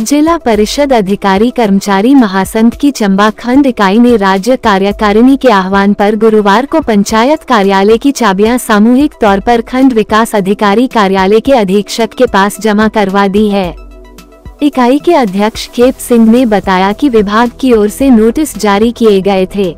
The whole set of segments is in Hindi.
जिला परिषद अधिकारी कर्मचारी महासंघ की चंबा खंड इकाई ने राज्य कार्यकारिणी के आह्वान पर गुरुवार को पंचायत कार्यालय की चाबियाँ सामूहिक तौर पर खंड विकास अधिकारी कार्यालय के अधीक्षक के पास जमा करवा दी है। इकाई के अध्यक्ष खेप सिंह ने बताया कि विभाग की ओर से नोटिस जारी किए गए थे।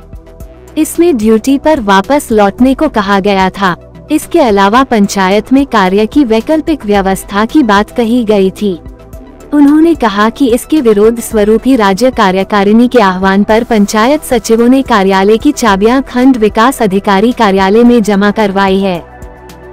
इसमें ड्यूटी पर वापस लौटने को कहा गया था। इसके अलावा पंचायत में कार्य की वैकल्पिक व्यवस्था की बात कही गई थी। उन्होंने कहा कि इसके विरोध स्वरूप ही राज्य कार्यकारिणी के आह्वान पर पंचायत सचिवों ने कार्यालय की चाबियाँ खंड विकास अधिकारी कार्यालय में जमा करवाई है।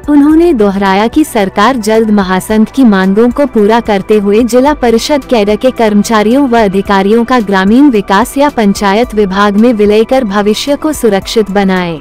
उन्होंने दोहराया कि सरकार जल्द महासंघ की मांगों को पूरा करते हुए जिला परिषद कैडर के कर्मचारियों व अधिकारियों का ग्रामीण विकास या पंचायत विभाग में विलय कर भविष्य को सुरक्षित बनाए।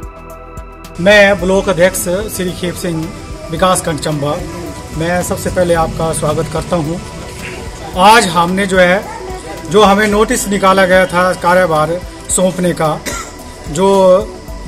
मैं ब्लॉक अध्यक्ष श्री खेप सिंह, विकास खंड चंबा। मैं सबसे पहले आपका स्वागत करता हूँ। आज हमने जो है, जो हमें नोटिस निकाला गया था कार्यभार सौंपने का, जो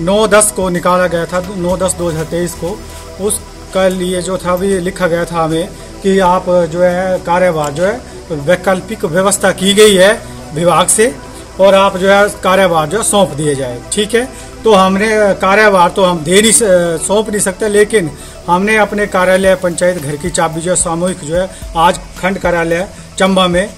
9 दस को निकाला गया था 9 दस 2023 को, उसका लिए जो था भी लिखा गया था हमें कि आप जो है, कार्यभार जो है, वैकल्पिक व्यवस्था की गई है विभाग से और आप जो है, कार्यभार जो है सौंप दिए जाए। ठीक है? तो हमने कार्यभार तो हम दे नहीं सौंप नहीं सकते, लेकिन हमने अपने कार्यालय, पंचायत घर की चाबी जो है, सामूहिक जो है, आज खंड कार्यालय चंबा में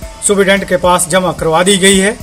सुप्रिटेंडेंट के पास जमा करवा दी गई है।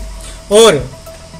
और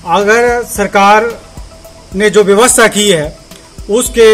अगर सरकार ने जो व्यवस्था की है, उसके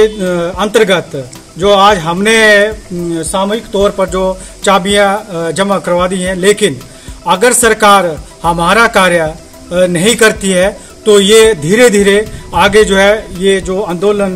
अंतर्गत जो आज हमने सामूहिक तौर पर जो चाबियाँ जमा करवा दी हैं, लेकिन अगर सरकार हमारा कार्य नहीं करती है तो ये धीरे धीरे आगे जो है, ये जो आंदोलन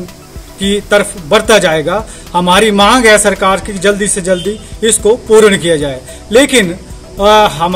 की तरफ़ बढ़ता जाएगा। हमारी मांग है सरकार की जल्दी से जल्दी इसको पूर्ण किया जाए। लेकिन हम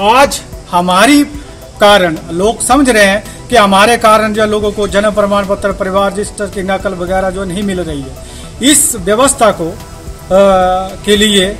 आज हमारी कारण लोग समझ रहे हैं कि हमारे कारण जो लोगों को जन्म प्रमाण पत्र परिवार रजिस्टर की नकल वगैरह जो नहीं मिल रही है। इस व्यवस्था को आ, के लिए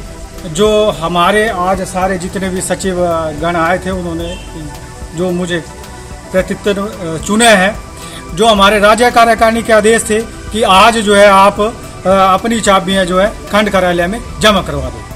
जो हमारे आज सारे जितने भी सचिव गण आए थे उन्होंने जो मुझे प्रत्युत्तर चुने हैं जो हमारे राज्य कार्यकारिणी के आदेश थे कि आज जो है आप अपनी चाबियाँ जो है खंड कार्यालय में जमा करवा दो।